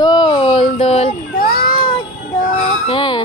দোল দোল। হ্যাঁ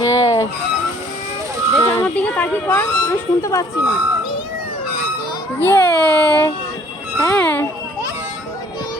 হ্যাঁ। আমার দিকে তাকিয়ে কর আমি শুনতে পাচ্ছি না। ইয়ে হ্যাঁ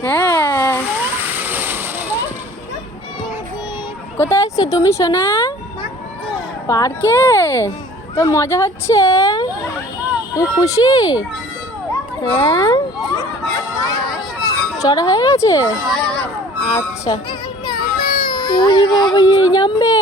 হ্যাঁ। কোথায় এসছো তুমি সোনা? পার্কে? তো মজা হচ্ছে। তুই খুশি? হ্যাঁ। চড়া হয়ে গেছে? আচ্ছা। বাবা নামবে।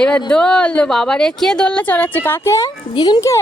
এবার দোল, বাবারে, কে দোলনা চড়াচ্ছে? কাকে? দিদুনকে?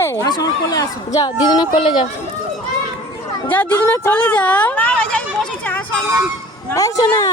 যাও দিদুনের কোলে যাও যাও দিদুনের কোলে যাও এই শোনা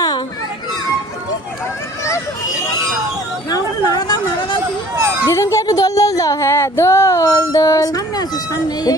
দিদুনকে একটু দোল দোল দাও। হ্যাঁ দোল দোল।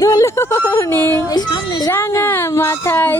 দুলুনি রাঙা মাথায়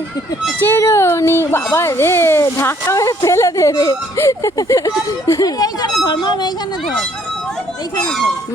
চিরুনি। বাবা রে ধাক্কা মেরে ফেলে দেবে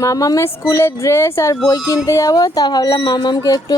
মামামের স্কুলের ড্রেস আর বই কিনতে যাব তা ভাবলাম মামামকে একটু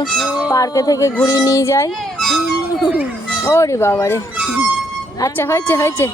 পার্কে থেকে ঘুরিয়ে নিয়ে যাই। ওরে বাবা রে। আচ্ছা হয়েছে হয়েছে।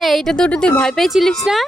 এইটা তো উঠে তুই ভয় পেয়েছিলিস না?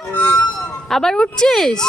আবার উঠছিস?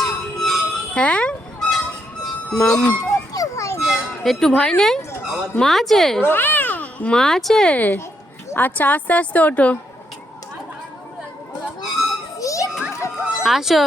হ্যাঁ? একটু ভয় নেই? মা আছে? মা আছে? আচ্ছা আস্তে আস্তে ওঠো। আসো।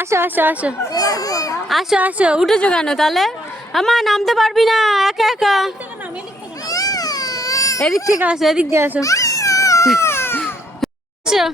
আসো আসো আসো। আসো আসো, উঠেছো কেন তাহলে? আমা নামতে পারবি না, একা একা। এদিক থেকে আসো, এদিক দিয়ে আসো। আসো।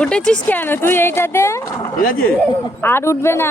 উঠেছিস কেন তুই এইটাতে? আর উঠবে না।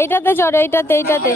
এইটাতে চড় এইটাতে এইটাতে।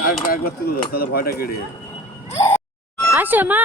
আসো মা।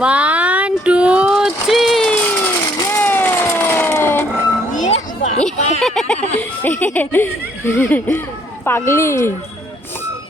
ওয়ান টু থ্রি পাগলি।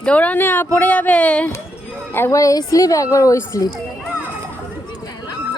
দৌড়ানে পড়ে যাবে। একবার এই স্লিপ একবার ওই স্লিপ।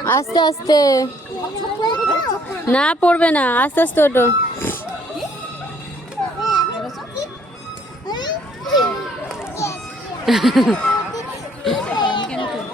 আস্তে আস্তে। না পড়বে না। আস্তে আস্তে ওটো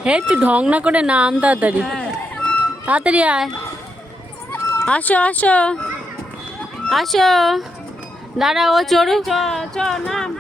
হে তুই ঢং না করে নাম তাড়াতাড়ি। তাড়াতাড়ি আয়। আসো আসো। আসো। দাঁড়া ও চড়ু। নাম।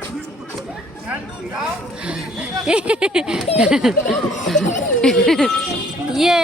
ইয়ে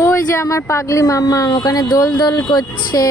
ওই যে আমার পাগলি মাম্মা, ওখানে দোল দোল করছে।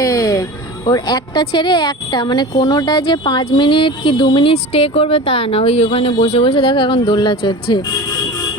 ওর একটা ছেড়ে একটা মানে কোনোটা যে পাঁচ মিনিট কি দু মিনিট স্টে করবে তা না। ওই ওখানে বসে বসে দেখো এখন দোলনা চড়ছে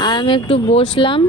আর আমি একটু বসলাম।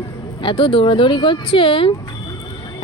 এত দৌড়াদৌড়ি করছে।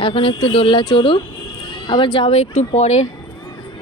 এখন একটু দোলনা চড়ুক। আবার যাব একটু পরে।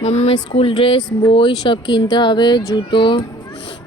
মাম্মার স্কুল ড্রেস, বই সব কিনতে হবে, জুতো।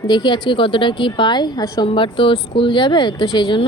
দেখি আজকে কতটা কি পাই। আর সোমবার তো স্কুল যাবে তো সেই জন্য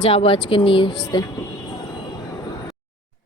যাব আজকে নিয়ে আসতে।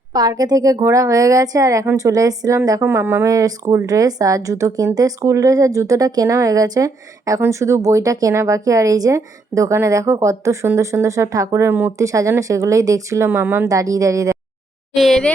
পার্কে থেকে ঘোরা হয়ে গেছে আর এখন চলে এসেছিলাম দেখো মাম্মামের স্কুল ড্রেস আর জুতো কিনতে। স্কুল ড্রেস আর জুতোটা কেনা হয়ে গেছে এখন শুধু বইটা কেনা বাকি। আর এই যে দোকানে দেখো কত সুন্দর সুন্দর সব ঠাকুরের মূর্তি সাজানো সেগুলোই দেখছিল মাম্মাম দাঁড়িয়ে দাঁড়িয়ে। দেখ-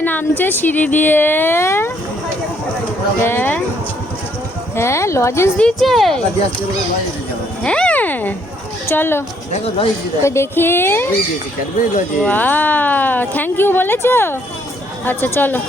নামছে সিঁড়ি দিয়ে। হ্যাঁ। হ্যাঁ লজেন্স দিয়েছে? হ্যাঁ চলো। তো দেখি। থ্যাংক ইউ বলেছ? আচ্ছা চলো।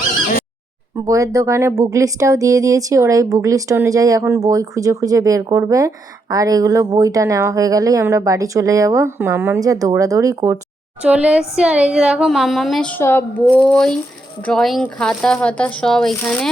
বইয়ের দোকানে বুক লিস্টটাও দিয়ে দিয়েছি। ওরা এই বুক লিস্ট অনুযায়ী এখন বই খুঁজে খুঁজে বের করবে। আর এগুলো বইটা নেওয়া হয়ে গেলেই আমরা বাড়ি চলে যাব। মাম্মাম যা দৌড়াদৌড়ি করছে। চলে এসছি, আর এই যে দেখো মাম্মামের সব বই ড্রয়িং খাতা ফাতা সব এখানে।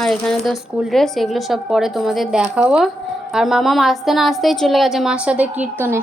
আর এখানে তো স্কুল ড্রেস এগুলো সব পরে তোমাদের দেখাবো। আর মামাম আসতে না আসতেই চলে গেছে মার সাথে কীর্তনে।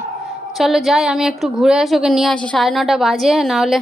চলো যাই, আমি একটু ঘুরে আসি, ওকে নিয়ে আসি। সাড়ে নটা বাজে, নাহলে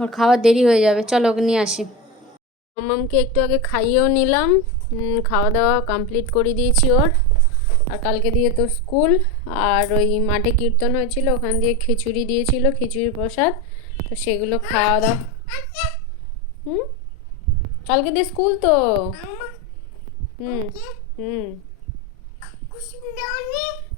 ওর খাওয়ার দেরি হয়ে যাবে। চলো ওকে নিয়ে আসি। মামামকে একটু আগে খাইয়েও নিলাম। খাওয়া দাওয়া কমপ্লিট করে দিয়েছি ওর। আর কালকে দিয়ে তো স্কুল আর ওই মাঠে কীর্তন হয়েছিল, ওখান দিয়ে খিচুড়ি দিয়েছিল, খিচুড়ি প্রসাদ, তো সেগুলো খাওয়া দাওয়া। হুম? কালকে দিয়ে স্কুল তো। হুম হুম।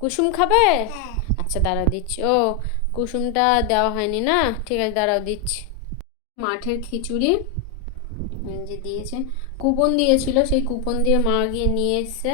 কুসুম খাবে? আচ্ছা দাঁড়াও দিচ্ছি। ও, কুসুমটা দেওয়া হয়নি না? ঠিক আছে, দাঁড়াও দিচ্ছি। মাঠের খিচুড়ি যে দিয়েছে। কুপন দিয়েছিল, সেই কুপন দিয়ে মা গিয়ে নিয়ে এসছে।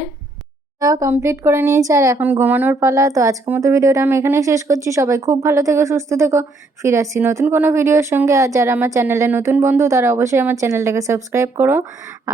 কমপ্লিট করে নিয়েছি আর এখন ঘুমানোর পালা। তো আজকের মতো ভিডিওটা আমি এখানেই শেষ করছি। সবাই খুব ভালো থেকো, সুস্থ থেকো। ফিরে আসছি নতুন কোনো ভিডিওর সঙ্গে। আর যারা আমার চ্যানেলে নতুন বন্ধু, তারা অবশ্যই আমার চ্যানেলটাকে সাবস্ক্রাইব করো।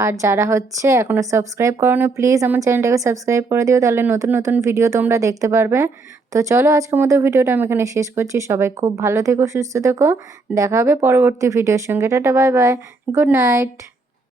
আর যারা হচ্ছে এখনও সাবস্ক্রাইব করো না প্লিজ আমার চ্যানেলটাকে সাবস্ক্রাইব করে দিও। তাহলে নতুন নতুন ভিডিও তোমরা দেখতে পারবে। তো চলো আজকের মতো ভিডিওটা আমি এখানে শেষ করছি। সবাই খুব ভালো থেকো, সুস্থ থেকো। দেখা হবে পরবর্তী ভিডিওর সঙ্গে। Tata bye bye good night